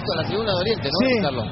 Quito, la tribuna de Oriente, ¿no? Sí. Carlos?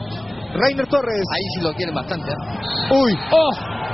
Reiner Torres. Ahí sí lo quieren bastante. ¿eh? Uy. ¡Oh!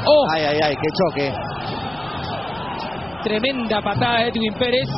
¡Oh! Ay, ay, ay, qué choque. Tremenda patada de Edwin Pérez.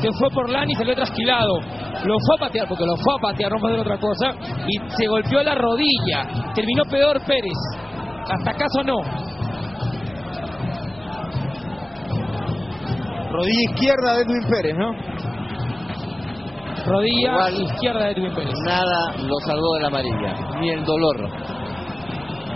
Que fue por Lani y se lo trasquilado. Lo fue a patear, porque lo fue a patear, no fue a hacer otra cosa. Y se golpeó la rodilla. Terminó peor Pérez. Hasta acaso no. Rodilla izquierda de Edwin Pérez, ¿no? Rodilla Igual. izquierda de Edwin Pérez. Nada lo salvó de la amarilla, ni el dolor.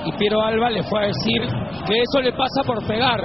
Y Piero Alba le fue a decir que eso le pasa por pegar.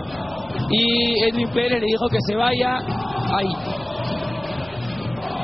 Y Edwin Pérez le dijo que se vaya ahí.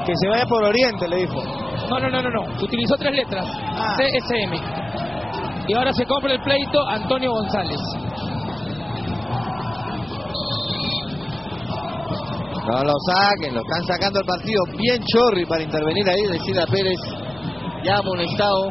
Que se vaya por Oriente, le dijo. No, no, no, no, no. Utilizó tres letras. Ah. CSM. Y ahora se compra el pleito Antonio González. No lo saquen, lo están sacando el partido. Bien Chorri para intervenir ahí, decirle a Pérez, ya amonestado,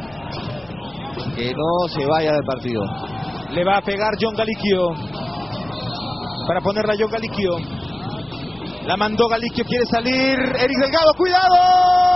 que no se vaya del partido. Le va a pegar John Galiquio. Para ponerla John Galiquio. La mandó Galiquio, quiere salir. Eric Delgado, cuidado.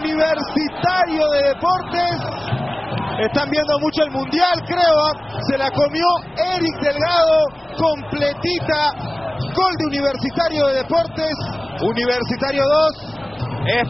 Universitario de Deportes. Están viendo mucho el Mundial, creo. ¿ah? Se la comió Eric Delgado, completita. Gol de Universitario de Deportes. Universitario 2,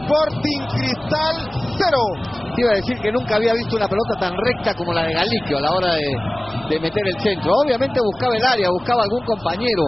Sporting Cristal 0. Te iba a decir que nunca había visto una pelota tan recta como la de Galiquio a la hora de, de meter el centro. Obviamente buscaba el área, buscaba algún compañero.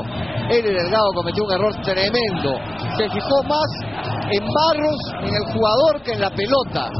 Eri Delgado cometió un error tremendo. Se fijó más en Barros, en el jugador, que en la pelota.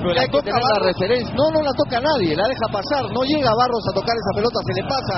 Pero la toca la referencia. No, no la toca nadie, la deja pasar. No llega Barros a tocar esa pelota, se le pasa.